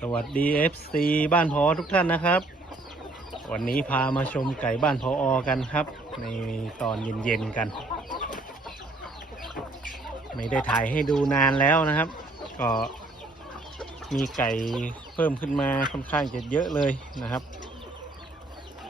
สวัสดี FC บ้านพอทุกท่านนะครับ วันนี้พามาชมไก่บ้านพออกันครับ ในตอนเย็นๆกัน ไม่ได้ถ่ายให้ดูนานแล้วนะครับ ก็มีไก่เพิ่มขึ้นมาค่อนข้างจะเยอะเลยนะครับ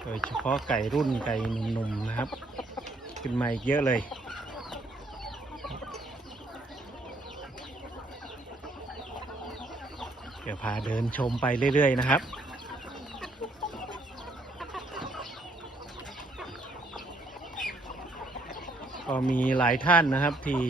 โดยเฉพาะไก่รุ่นไก่หนุ่มๆนะครับ ขึ้นมาอีกเยอะเลย เดี๋ยวพาเดินชมไปเรื่อย ๆ นะครับ ก็มีหลายท่านนะครับที่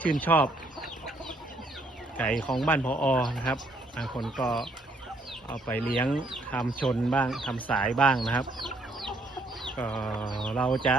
ชื่นชอบ ไก่ของบ้านพออนะครับบางคนก็เอาไปเลี้ยงทำชนบ้างทำสายบ้างนะครับก็เราจะ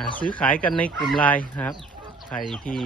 าซื้อขายกันในกลุ่มไลน์นะครับ ใครที่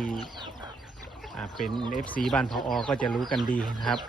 เป็น FC บ้านพออก็จะรู้กันดีนะครับ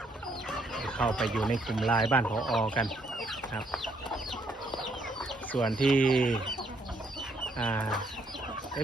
เข้าไปอยู่ในกลุ่มไลน์บ้านพออกันครับ ส่วนที่อ่า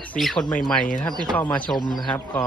FC คนใหม่ๆนะครับที่เข้ามาชมนะครับก็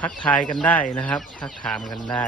ทักทายกันได้นะครับ ทักถามกันได้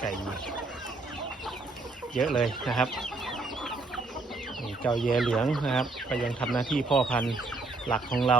ไก่ เยอะเลยนะครับเจ้าเยเหลืองนะครับ ก็ยังทำหน้าที่พ่อพันธุ์หลักของเรา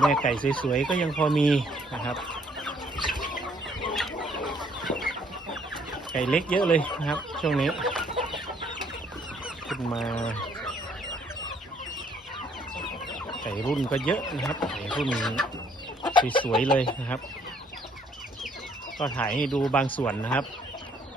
แม่ไก่สวยๆก็ยังพอมีนะครับ ไก่เล็กเยอะเลยนะครับ ช่วงนี้ ขึ้นมา ไก่รุ่นก็เยอะนะครับไก่รุ่นสวยๆเลยนะครับ ก็ถ่ายให้ดูบางส่วนนะครับ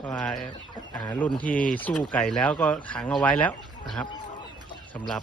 ว่ารุ่นที่สู้ไก่แล้วก็ขังเอาไว้แล้วนะครับสำหรับ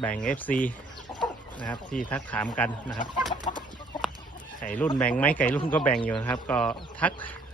แบ่ง FC นะครับที่ทักถามกันนะครับ ไก่รุ่นแบ่งไหมไก่รุ่นก็แบ่งอยู่นะครับ ก็ทัก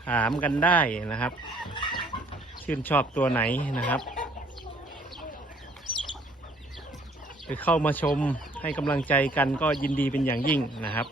ถามกันได้นะครับ ชื่นชอบตัวไหนนะครับ ห รือเข้ามาชมให้กำลังใจกันก็ยินดีเป็นอย่างยิ่งนะครับ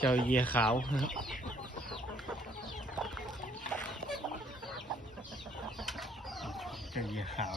เจ้าเยียขาวนะครับเจ้าเยียขาว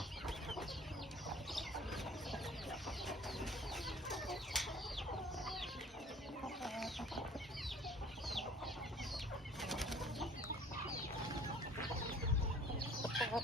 นี่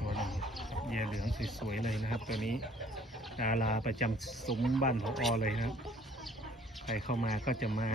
ตัวนึงเยียเหลืองสวยๆเลยนะครับ ตัวนี้ดาราประจำซุ้มบ้านพออเลยนะครับใครเข้ามาก็จะมา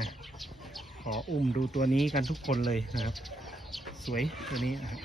ขออุ้มดูตัวนี้กันทุกคนเลยนะครับ สวยตัวนี้นะครับ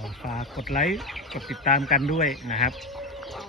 ก็ ฝากกดไลค์กดติดตามกันด้วยนะครับ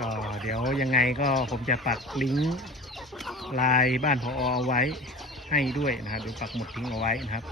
ก็เดี๋ยวยังไงก็ผมจะปักลิงก์ไลน์บ้านพอเอาไว้ให้ด้วยนะครับเดี๋ยวปักหมุดทิ้งเอาไว้นะครับ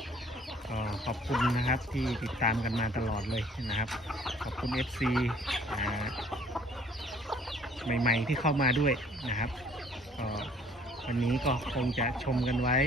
ก็ขอบคุณนะครับที่ติดตามกันมาตลอดเลยนะครับ ขอบคุณ FC อ่าใหม่ๆที่เข้ามาด้วยนะครับก็วันนี้ก็คงจะชมกันไว้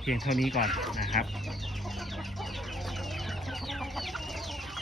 เพียงเท่านี้ก่อนนะครับ